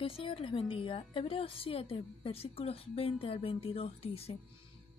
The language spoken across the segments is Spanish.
Que el Señor les bendiga. Hebreos 7, versículos 20 al 22 dice,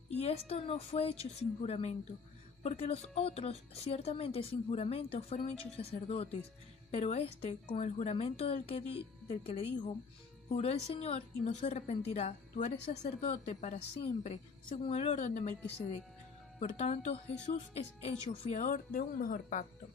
Y esto no fue hecho sin juramento, porque los otros ciertamente sin juramento fueron hechos sacerdotes, pero éste, con el juramento del que, del que le dijo, juró el Señor y no se arrepentirá, tú eres sacerdote para siempre, según el orden de Melquisedec. Por tanto, Jesús es hecho fiador de un mejor pacto.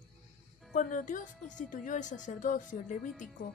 Cuando Dios instituyó el sacerdocio levítico,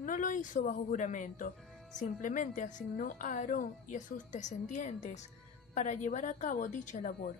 no lo hizo bajo juramento, simplemente asignó a Aarón y a sus descendientes para llevar a cabo dicha labor.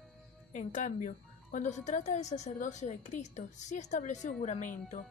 En cambio, cuando se trata del sacerdocio de Cristo, sí estableció juramento,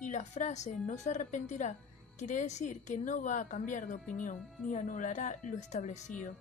y la frase no se arrepentirá quiere decir que no va a cambiar de opinión ni anulará lo establecido.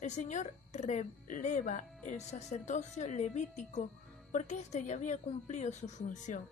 El Señor releva el sacerdocio levítico porque éste ya había cumplido su función.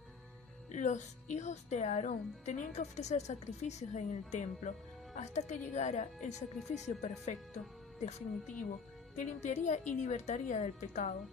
Los hijos de Aarón tenían que ofrecer sacrificios en el templo hasta que llegara el sacrificio perfecto, definitivo, que limpiaría y libertaría del pecado.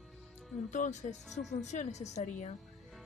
Entonces sus funciones cesarían.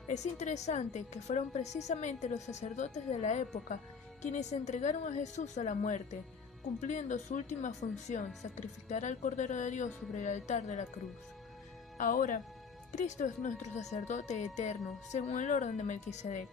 Es interesante que fueron precisamente los sacerdotes de la época quienes entregaron a Jesús a la muerte, cumpliendo su última función, sacrificar al Cordero de Dios sobre el altar de la cruz. Ahora, Cristo es nuestro sacerdote eterno, según el orden de Melquisedec.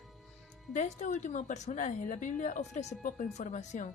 De este último personaje, la Biblia ofrece poca información.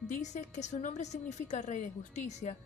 Dice que su nombre significa Rey de Justicia,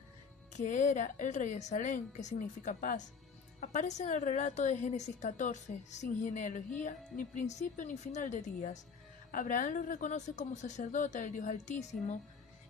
que era el Rey de Salem, que significa paz. Aparece en el relato de Génesis 14, sin genealogía, ni principio ni final de días. Abraham lo reconoce como sacerdote del Dios Altísimo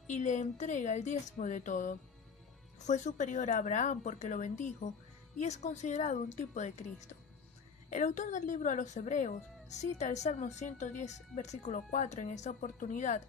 y le entrega el diezmo de todo. Fue superior a Abraham porque lo bendijo y es considerado un tipo de Cristo. El autor del libro a los Hebreos cita el Salmo 110, versículo 4 en esta oportunidad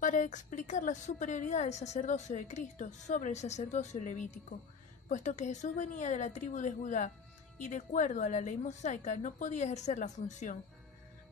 para explicar la superioridad del sacerdocio de Cristo sobre el sacerdocio levítico, puesto que Jesús venía de la tribu de Judá y de acuerdo a la ley mosaica no podía ejercer la función,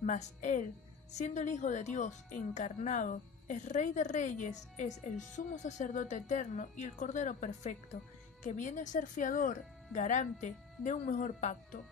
mas él, siendo el Hijo de Dios encarnado, es Rey de Reyes, es el sumo sacerdote eterno y el Cordero perfecto, que viene a ser fiador garante de un mejor pacto.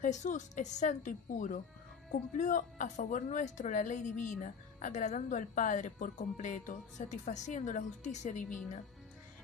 Jesús es santo y puro, cumplió a favor nuestro la ley divina, agradando al Padre por completo, satisfaciendo la justicia divina.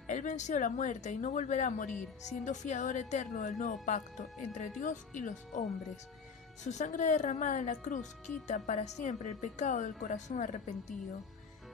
Él venció la muerte y no volverá a morir, siendo fiador eterno del nuevo pacto entre Dios y los hombres. Su sangre derramada en la cruz quita para siempre el pecado del corazón arrepentido.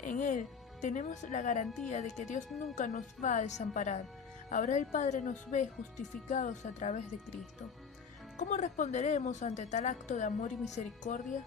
En Él tenemos la garantía de que Dios nunca nos va a desamparar, Ahora el Padre nos ve justificados a través de Cristo. ¿Cómo responderemos ante tal acto de amor y misericordia?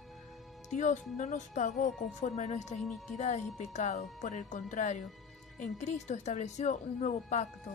Dios no nos pagó conforme a nuestras iniquidades y pecados, por el contrario, en Cristo estableció un nuevo pacto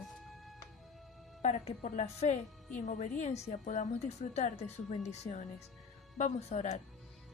para que por la fe y en obediencia podamos disfrutar de sus bendiciones. Vamos a orar.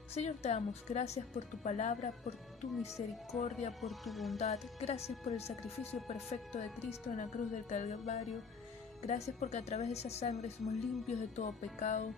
Señor, te damos gracias por tu palabra, por tu misericordia, por tu bondad. Gracias por el sacrificio perfecto de Cristo en la cruz del Calvario. Gracias porque a través de esa sangre somos limpios de todo pecado.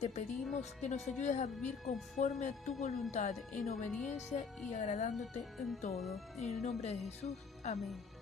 Te pedimos que nos ayudes a vivir conforme a tu voluntad, en obediencia y agradándote en todo. En el nombre de Jesús. Amén.